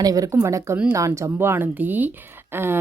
அனைவருக்கும் வணக்கம். நான் ஜம்பு ஆனந்தி.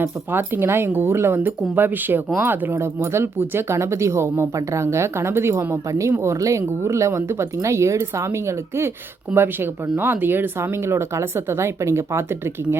இப்போ பார்த்தீங்கன்னா எங்கள் ஊரில் வந்து கும்பாபிஷேகம் அதனோட முதல் பூஜை கணபதி ஹோமம் பண்ணுறாங்க கணபதி ஹோமம் பண்ணி ஊரில் எங்கள் ஊரில் வந்து பார்த்திங்கன்னா ஏழு சாமிங்களுக்கு கும்பாபிஷேகம் பண்ணோம். அந்த ஏழு சாமிங்களோட கலசத்தை தான் இப்போ நீங்கள் பார்த்துட்ருக்கீங்க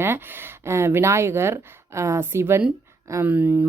விநாயகர் சிவன்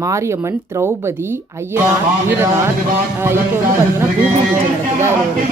மாரியம்மன் திரௌபதி ஐயனார் வீரனார். இப்போ வந்து பார்த்தீங்கன்னா பூமி பூஜை நடக்குது. அதில் ஒரு வந்து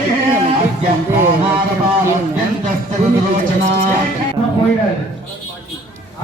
பூமி பூஜை போயிடாது.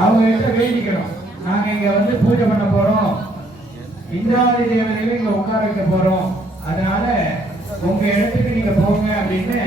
அவங்க கிட்ட வேண்டிக்கணும். நாங்க இங்க வந்து பூஜை பண்ண போறோம். இந்திராவதி தேவதையில இங்க உட்கார வைக்க போறோம். அதனால உங்க இடத்துக்கு நீங்க போங்க அப்படின்னு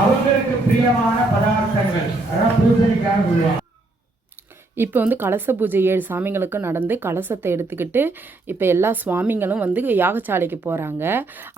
அவங்களுக்கு பிரியமான பதார்த்தங்கள். அதான் பூசணிக்காக சொல்லுவாங்க. இப்போ வந்து கலச பூஜை ஏழு சாமிங்களுக்கும் நடந்து கலசத்தை எடுத்துக்கிட்டு இப்போ எல்லா சுவாமிங்களும் வந்து யாகசாலைக்கு போகிறாங்க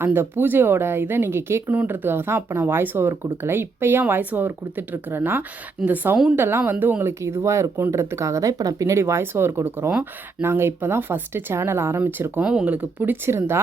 அந்த பூஜையோட இதை நீங்கள் கேட்கணுன்றதுக்காக தான் அப்போ நான் வாய்ஸ் ஓவர் கொடுக்கல. இப்போ ஏன் வாய்ஸ் ஓவர் கொடுத்துட்ருக்குறேன்னா இந்த சவுண்டெல்லாம் வந்து உங்களுக்கு இதுவாக இருக்குன்றதுக்காக தான் இப்போ நான் பின்னாடி வாய்ஸ் ஓவர் கொடுக்குறோம். நாங்கள் இப்போ தான் ஃபஸ்ட்டு சேனல் ஆரம்பிச்சிருக்கோம். உங்களுக்கு பிடிச்சிருந்தா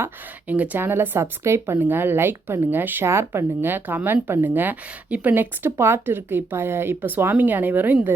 எங்கள் சேனலை சப்ஸ்கிரைப் பண்ணுங்கள் லைக் பண்ணுங்கள் ஷேர் பண்ணுங்கள் கமெண்ட் பண்ணுங்கள் இப்போ நெக்ஸ்ட்டு பார்ட் இருக்குது இப்போ இப்போ சுவாமிங்க அனைவரும் இந்த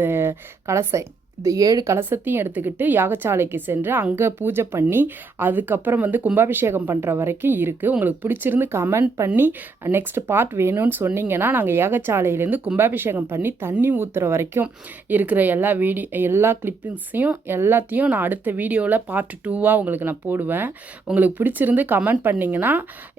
கலசை இந்த ஏழு கலசத்தையும் எடுத்துக்கிட்டு யாகசாலைக்கு சென்று அங்கே பூஜை பண்ணி அதுக்கப்புறம் வந்து கும்பாபிஷேகம் பண்ணுற வரைக்கும் இருக்குது உங்களுக்கு பிடிச்சிருந்து கமெண்ட் பண்ணி நெக்ஸ்ட் பார்ட் வேணும்னு சொன்னீங்கன்னா நாங்கள் யாகசாலையிலேருந்து கும்பாபிஷேகம் பண்ணி தண்ணி ஊற்றுற வரைக்கும் இருக்கிற எல்லா வீடியோ எல்லா கிளிப்பிங்ஸையும் எல்லாத்தையும் நான் அடுத்த வீடியோவில் பார்ட் டூவாக உங்களுக்கு நான் போடுவேன். உங்களுக்கு பிடிச்சிருந்து கமெண்ட் பண்ணிங்கன்னா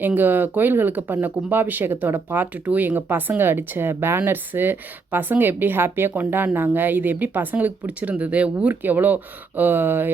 எங்கள் கோயில்களுக்கு பண்ண கும்பாபிஷேகத்தோட பார்ட் டூ எங்கள் பசங்க அடித்த பேனர்ஸு பசங்க எப்படி ஹாப்பியாக கொண்டாடினாங்க இது எப்படி பசங்களுக்கு பிடிச்சிருந்தது ஊருக்கு எவ்வளோ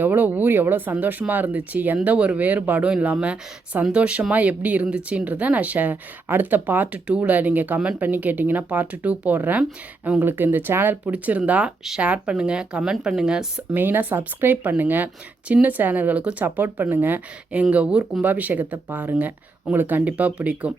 எவ்வளோ ஊர் எவ்வளோ சந்தோஷமாக இருந்துச்சு. எந்த ஒரு வேறுபாடும் இல்லாமல் சந்தோஷமாக எப்படி இருந்துச்சுன்றதை நான் ஷே அடுத்த பார்ட் டூவில் நீங்கள் கமெண்ட் பண்ணி கேட்டிங்கன்னா பார்ட் டூ போடுறேன். உங்களுக்கு இந்த சேனல் பிடிச்சிருந்தா ஷேர் பண்ணுங்கள் கமெண்ட் பண்ணுங்கள் மெயினாக சப்ஸ்கிரைப் பண்ணுங்கள் சின்ன சேனல்களுக்கும் சப்போர்ட் பண்ணுங்கள் எங்கள் ஊர் கும்பாபிஷேகத்தை பாருங்கள் உங்களுக்கு கண்டிப்பாக பிடிக்கும்.